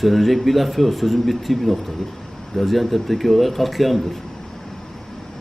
Söylenecek bir laf yok. Sözün bittiği bir noktadır. Gaziantep'teki olay katliamdır.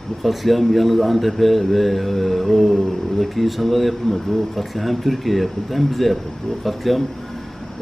Bu katliam yalnız Antep'e ve e, oradaki insanlara yapılmadı. O katliam hem Türkiye'ye yapıldı hem bize yapıldı. O katliam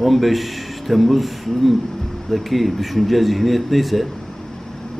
15 Temmuz'daki düşünce zihniyet neyse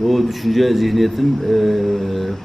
o düşünce zihniyetin e,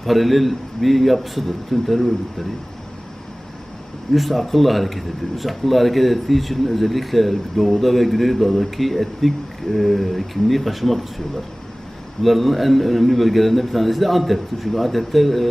paralel bir yapısıdır. Bütün terör örgütleri üst akılla hareket ediyor. Üst akılla hareket ettiği için özellikle doğuda ve güneydoğudaki etnik e, kimliği kaşımak istiyorlar. Bunların en önemli bölgelerinden bir tanesi de Antep'tir. Çünkü Antep'te e,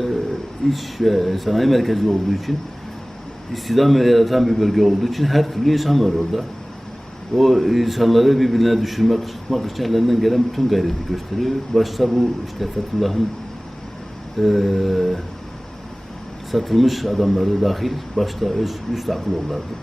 iş ve sanayi merkezi olduğu için istihdam yaratan bir bölge olduğu için her türlü insan var orada. O insanları birbirine düşürmek, tutmak için ellerinden gelen bütün gayreti gösteriyor. Başta bu işte Fethullah'ın e, satılmış adamları dahil başta öz, üst akıl onlardı.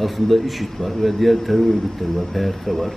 Altında IŞİD var ve diğer terör örgütleri var, PKK var.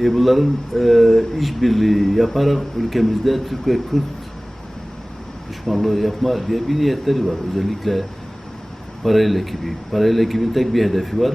E bunların e, işbirliği yaparak ülkemizde Türk ve Kürt düşmanlığı yapma diye bir niyetleri var. Özellikle paralel ekibi. Paralel ekibin tek bir hedefi var.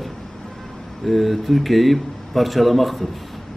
E, Türkiye'yi parçalamaktır.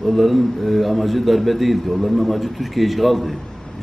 Onların e, amacı darbe değildi. Onların amacı Türkiye işgaldi.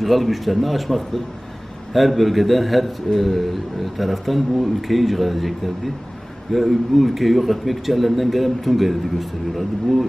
İşgal güçlerini aşmaktır. Her bölgeden, her e, e, taraftan bu ülkeyi işgal edeceklerdi. Ve bu ülkeyi yok etmek için ellerinden gelen bütün gayreti gösteriyorlardı. Bu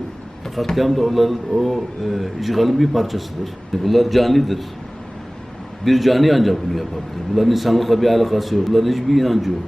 katliam da onların o e, işgalin bir parçasıdır. Bunlar canidir. Bir cani ancak bunu yapabilir. Bunların insanlıkla bir alakası yok. Bunların hiçbir inancı yok.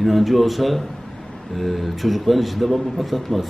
İnancı olsa e, çocukların içinde bomba patlatmaz.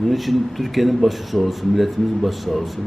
Bunun için Türkiye'nin başı sağ olsun, milletimizin başı sağ olsun.